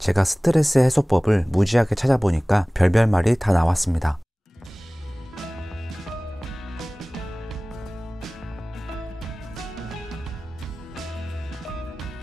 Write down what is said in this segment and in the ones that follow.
제가 스트레스 해소법을 무지하게 찾아보니까 별별 말이 다 나왔습니다.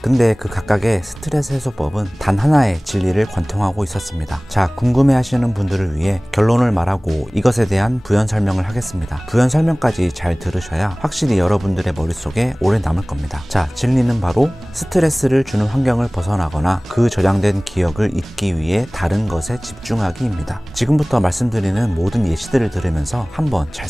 근데 그 각각의 스트레스 해소법은 단 하나의 진리를 관통하고 있었습니다. 자, 궁금해 하시는 분들을 위해 결론을 말하고 이것에 대한 부연 설명을 하겠습니다. 부연 설명까지 잘 들으셔야 확실히 여러분들의 머릿속에 오래 남을 겁니다. 자, 진리는 바로 스트레스를 주는 환경을 벗어나거나 그 저장된 기억을 잊기 위해 다른 것에 집중하기입니다. 지금부터 말씀드리는 모든 예시들을 들으면서 한번 잘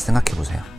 생각해 보세요.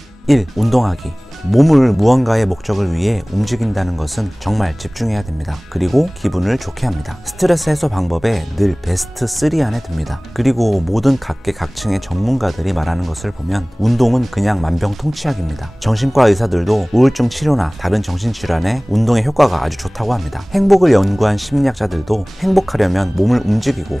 1. 운동하기 몸을 무언가의 목적을 위해 움직인다는 것은 정말 집중해야 됩니다. 그리고 기분을 좋게 합니다. 스트레스 해소 방법에 늘 베스트 3 안에 듭니다. 그리고 모든 각계각층의 전문가들이 말하는 것을 보면 운동은 그냥 만병통치약입니다. 정신과 의사들도 우울증 치료나 다른 정신질환에 운동의 효과가 아주 좋다고 합니다. 행복을 연구한 심리학자들도 행복하려면 몸을 움직이고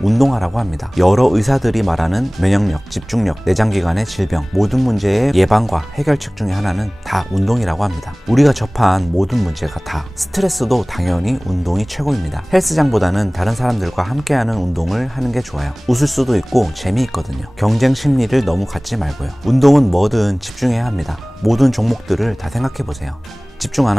운동하라고 합니다. 여러 의사들이 말하는 면역력, 집중력, 내장기관의 질병, 모든 문제의 예방과 해결책 중에 하나는 다 운동이라고 합니다. 우리가 접한 모든 문제가 다 스트레스도 당연히 운동이 최고입니다. 헬스장보다는 다른 사람들과 함께하는 운동을 하는 게 좋아요. 웃을 수도 있고 재미있거든요. 경쟁 심리를 너무 갖지 말고요. 운동은 뭐든 집중해야 합니다. 모든 종목들을 다 생각해 보세요. 집중 안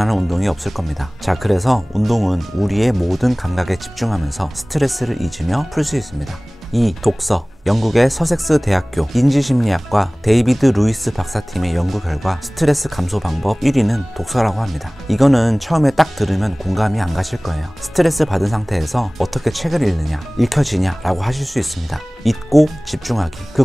하는 운동이 없을 겁니다. 자, 그래서 운동은 우리의 모든 감각에 집중하면서 스트레스를 잊으며 풀 수 있습니다. 2. 독서 영국의 서섹스 대학교 인지심리학과 데이비드 루이스 박사팀의 연구 결과 스트레스 감소 방법 1위는 독서라고 합니다. 이거는 처음에 딱 들으면 공감이 안 가실 거예요. 스트레스 받은 상태에서 어떻게 책을 읽느냐, 읽혀지냐 라고 하실 수 있습니다. 읽고 집중하기. 그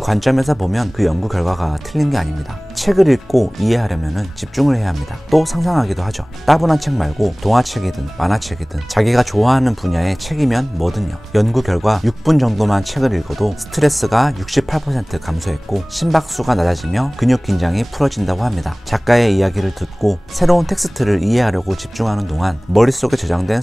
관점에서 보면 그 연구 결과가 틀린 게 아닙니다. 책을 읽고 이해하려면 집중을 해야 합니다. 또 상상하기도 하죠. 따분한 책 말고 동화책이든 만화책이든 자기가 좋아하는 분야의 책이면 뭐든요. 연구 결과 6분 정도만 책을 읽어도 스트레스 스트레스가 68% 감소했고 심박수가 낮아지며 근육 긴장이 풀어진다고 합니다. 작가의 이야기를 듣고 새로운 텍스트를 이해하려고 집중하는 동안 머릿속에 저장된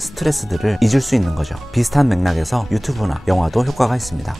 스트레스들을 잊을 수 있는 거죠. 비슷한 맥락에서 유튜브나 영화도 효과가 있습니다.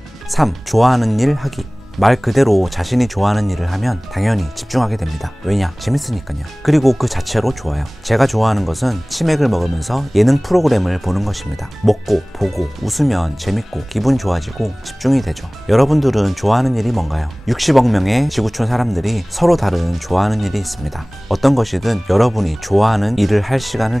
3. 좋아하는 일 하기 말 그대로 자신이 좋아하는 일을 하면 당연히 집중하게 됩니다. 왜냐? 재밌으니까요. 그리고 그 자체로 좋아요. 제가 좋아하는 것은 치맥을 먹으면서 예능 프로그램을 보는 것입니다. 먹고, 보고, 웃으면 재밌고, 기분 좋아지고, 집중이 되죠. 여러분들은 좋아하는 일이 뭔가요? 60억 명의 지구촌 사람들이 서로 다른 좋아하는 일이 있습니다. 어떤 것이든 여러분이 좋아하는 일을 할 시간을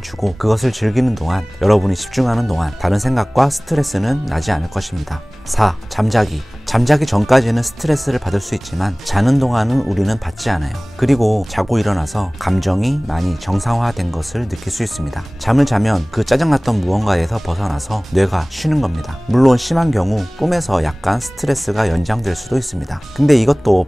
주고, 그것을 즐기는 동안, 여러분이 집중하는 동안, 다른 생각과 스트레스는 나지 않을 것입니다. 4. 잠자기. 잠자기 전까지는 스트레스를 받을 수 있지만 자는 동안은 우리는 받지 않아요. 그리고 자고 일어나서 감정이 많이 정상화된 것을 느낄 수 있습니다. 잠을 자면 그 짜증났던 무언가에서 벗어나서 뇌가 쉬는 겁니다. 물론 심한 경우 꿈에서 약간 스트레스가 연장될 수도 있습니다. 근데 이것도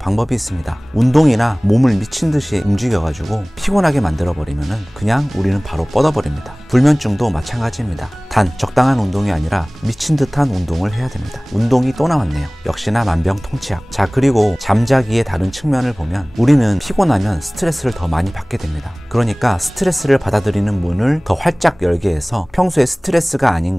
방법이 있습니다. 운동이나 몸을 미친 듯이 움직여가지고 피곤하게 만들어버리면 그냥 우리는 바로 뻗어버립니다. 불면증도 마찬가지입니다. 단 적당한 운동이 아니라 미친 듯한 운동을 해야 됩니다. 운동이 또 나왔네요. 역시나 만병통치약. 자, 그리고 잠자기의 다른 측면을 보면 우리는 피곤하면 스트레스를 더 많이 받게 됩니다. 그러니까 스트레스를 받아들이는 문을 더 활짝 열게 해서 평소에 스트레스가 아닌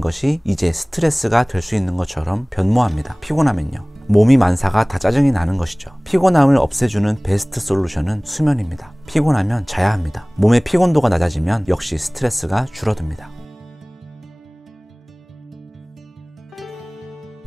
것이 이제 스트레스가 될 수 있는 것처럼 변모합니다. 피곤하면요. 몸이 만사가 다 짜증이 나는 것이죠. 피곤함을 없애주는 베스트 솔루션은 수면입니다. 피곤하면 자야 합니다. 몸의 피곤도가 낮아지면 역시 스트레스가 줄어듭니다.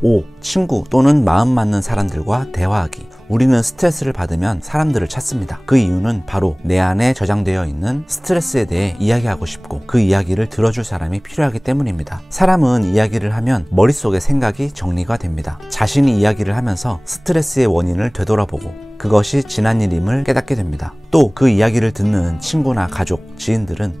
5. 친구 또는 마음 맞는 사람들과 대화하기. 우리는 스트레스를 받으면 사람들을 찾습니다. 그 이유는 바로 내 안에 저장되어 있는 스트레스에 대해 이야기하고 싶고 그 이야기를 들어줄 사람이 필요하기 때문입니다. 사람은 이야기를 하면 머릿속에 생각이 정리가 됩니다. 자신이 이야기를 하면서 스트레스의 원인을 되돌아보고 그것이 지난 일임을 깨닫게 됩니다. 또 그 이야기를 듣는 친구나 가족, 지인들은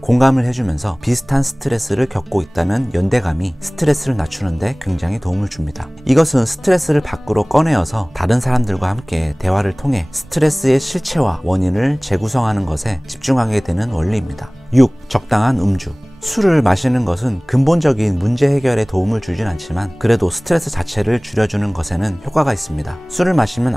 공감을 해주면서 비슷한 스트레스를 겪고 있다는 연대감이 스트레스를 낮추는데 굉장히 도움을 줍니다. 이것은 스트레스를 밖으로 꺼내어서 다른 사람들과 함께 대화를 통해 스트레스의 실체와 원인을 재구성하는 것에 집중하게 되는 원리입니다. 6. 적당한 음주 술을 마시는 것은 근본적인 문제 해결에 도움을 주진 않지만 그래도 스트레스 자체를 줄여주는 것에는 효과가 있습니다. 술을 마시면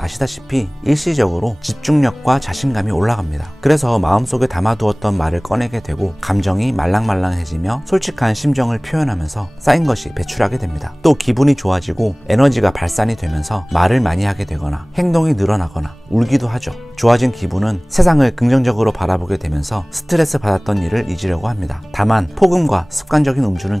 아시다시피 일시적으로 집중력과 자신감이 올라갑니다. 그래서 마음속에 담아두었던 말을 꺼내게 되고 감정이 말랑말랑해지며 솔직한 심정을 표현하면서 쌓인 것이 배출하게 됩니다. 또 기분이 좋아지고 에너지가 발산이 되면서 말을 많이 하게 되거나 행동이 늘어나거나 울기도 하죠. 좋아진 기분은 세상을 긍정적으로 바라보게 되면서 스트레스 받았던 일을 잊으려고 합니다. 다만 폭음과 습관적인 음주는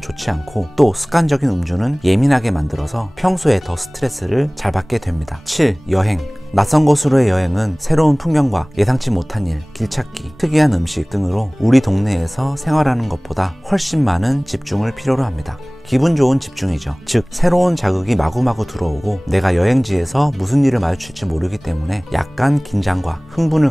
좋지 않고 또 습관적인 음주는 예민하게 만들어서 평소에 더 스트레스를 잘 받게 됩니다. 7. 여행 낯선 곳으로의 여행은 새로운 풍경과 예상치 못한 일, 길찾기, 특이한 음식 등으로 우리 동네에서 생활하는 것보다 훨씬 많은 집중을 필요로 합니다. 기분 좋은 집중이죠. 즉, 새로운 자극이 마구마구 들어오고 내가 여행지에서 무슨 일을 마주칠지 모르기 때문에 약간 긴장과 흥분을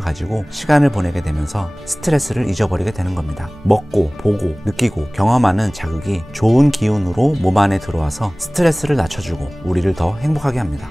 가지고 시간을 보내게 되면서 스트레스를 잊어버리게 되는 겁니다. 먹고, 보고, 느끼고, 경험하는 자극이 좋은 기운으로 몸 안에 들어와서 스트레스를 낮춰주고 우리를 더 행복하게 합니다.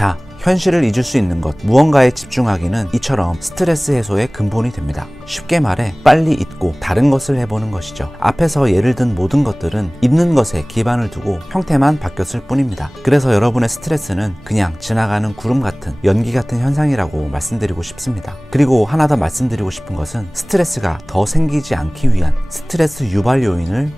자, 현실을 잊을 수 있는 것, 무언가에 집중하기는 이처럼 스트레스 해소의 근본이 됩니다. 쉽게 말해 빨리 잊고 다른 것을 해보는 것이죠. 앞에서 예를 든 모든 것들은 잊는 것에 기반을 두고 형태만 바뀌었을 뿐입니다. 그래서 여러분의 스트레스는 그냥 지나가는 구름 같은 연기 같은 현상이라고 말씀드리고 싶습니다. 그리고 하나 더 말씀드리고 싶은 것은 스트레스가 더 생기지 않기 위한 스트레스 유발 요인을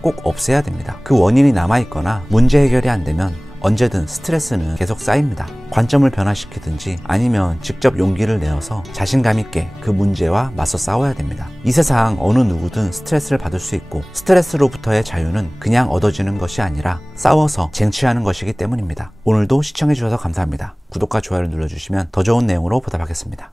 꼭 없애야 됩니다. 그 원인이 남아있거나 문제 해결이 안 되면 언제든 스트레스는 계속 쌓입니다. 관점을 변화시키든지 아니면 직접 용기를 내어서 자신감 있게 그 문제와 맞서 싸워야 됩니다. 이 세상 어느 누구든 스트레스를 받을 수 있고 스트레스로부터의 자유는 그냥 얻어지는 것이 아니라 싸워서 쟁취하는 것이기 때문입니다. 오늘도 시청해주셔서 감사합니다. 구독과 좋아요를 눌러주시면 더 좋은 내용으로 보답하겠습니다.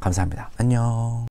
감사합니다. 안녕.